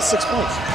got six points.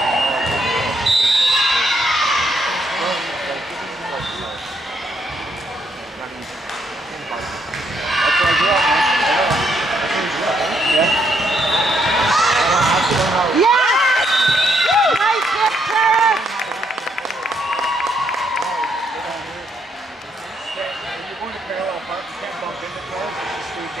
Good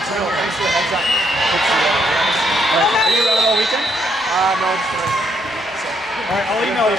to know. Thanks for the heads up. All right, I'll email you.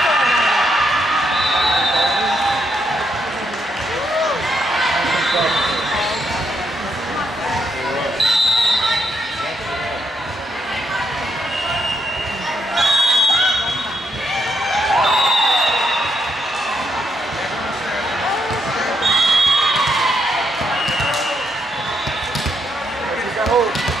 Come